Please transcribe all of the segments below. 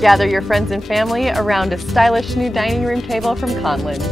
Gather your friends and family around a stylish new dining room table from Conlins.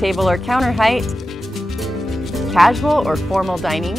Table or counter height, casual or formal dining,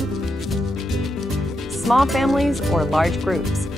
small families or large groups.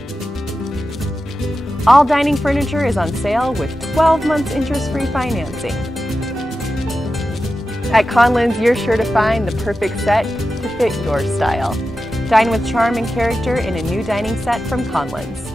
All dining furniture is on sale with 12 months interest-free financing. At Conlins, you're sure to find the perfect set to fit your style. Dine with charm and character in a new dining set from Conlins.